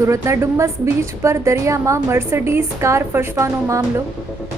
સુરતના ડુમ્મસ બીચ પર દરિયામાં મર્સડીઝ કાર ફસવાનો મામલો.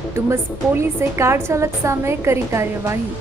ડુમ્મસ પોલીસે કાર ચાલક સામે કરી કાર્યવાહી.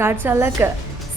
કાર ચાલક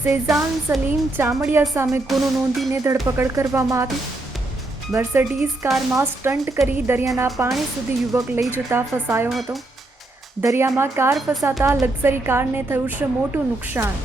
સેઝાન સલીમ ચામડિયા સામે ગુનો નોંધીને ધરપકડ કરવામાં આવી. મર્સડીઝ કારમાં સ્ટન્ટ કરી દરિયાના પાણી સુધી યુવક લઈ જતા ફસાયો હતો. દરિયામાં કાર ફસાતા લક્ઝરી કારને થયું છે મોટું નુકસાન.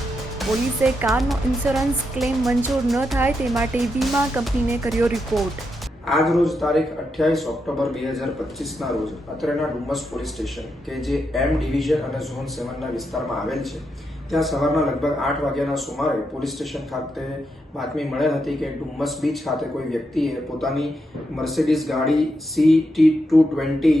પોલીસે કારનો ઇન્સ્યોરન્સ ક્લેમ મંજૂર ન થાય તે માટે વીમા કંપનીને કર્યો રિપોર્ટ. આજ રોજ તારીખ અઠ્યાવીસ ઓક્ટોબર બે હજાર પચીસના રોજ અત્રેના ડુમસ પોલીસ સ્ટેશન કે જે એમ ડિવિઝન અને ઝોન સેવનના વિસ્તારમાં આવેલ છે. ત્યાં સવારના લગભગ આઠ વાગ્યાના સુમારે પોલીસ સ્ટેશન ખાતે બાતમી મળેલ હતી કે ડુમસ બીચ ખાતે કોઈ વ્યક્તિએ પોતાની મર્સિડીઝ ગાડી સી ટી ટુ ટ્વેન્ટી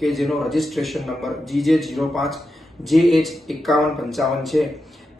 કે જેનો રજિસ્ટ્રેશન નંબર જીજે જીરો પાંચ જે એચ એકાવન પંચાવન છે,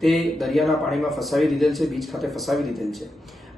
તે દરિયાના પાણીમાં ફસાવી દીધેલ છે, બીચ ખાતે ફસાવી દીધેલ છે.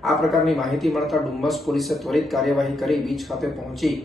આ પ્રકારની માહિતી મળતા ડુમ્મસ પોલીસે ત્વરિત કાર્યવાહી કરી બીચ ખાતે પહોંચી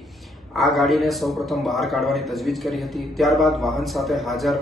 આ ગાડીને સૌપ્રથમ બહાર કાઢવાની તજવીજ કરી હતી. ત્યારબાદ વાહન સાથે હાજર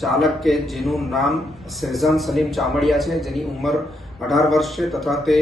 ચાલક કે જેનું નામ શેઝાન સલીમ ચામડિયા છે, જેની ઉંમર અઢાર વર્ષ છે તથા તે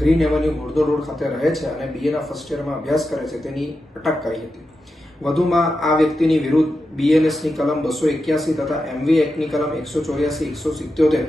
ગ્રીન એવન્યુ ગુર્દો રોડ ખાતે રહે છે અને બીએના ફર્સ્ટ યરમાં અભ્યાસ કરે છે, તેની અટક કરી હતી. વધુમાં આ વ્યક્તિની વિરુદ્ધ બીએનએસની કલમ બસો એક્યાસી તથા એમવી એક્ટની કલમ એકસો ચોર્યાસી, એકસો સિત્યોતેર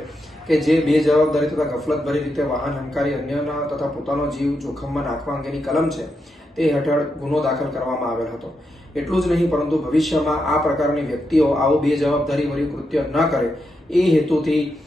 કે જે બે જવાબદારી તથા ગફલતભરી રીતે વાહન હંકારી અન્યના તથા પોતાનો જીવ જોખમમાં નાખવા અંગેની કલમ છે, તે હેઠળ ગુનો દાખલ કરવામાં આવેલ હતો. એટલું જ નહીં, પરંતુ ભવિષ્યમાં આ પ્રકારની વ્યક્તિઓ આવું બે જવાબદારી ભર્યું કૃત્ય ન કરે, એ હેતુથી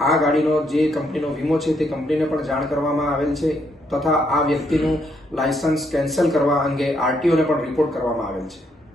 આ ગાડીનો જે કંપનીનો વીમો છે, તે કંપનીને પણ જાણ કરવામાં આવેલ છે, તથા આ વ્યક્તિનું લાયસન્સ કેન્સલ કરવા અંગે આરટીઓને પણ રિપોર્ટ કરવામાં આવેલ છે.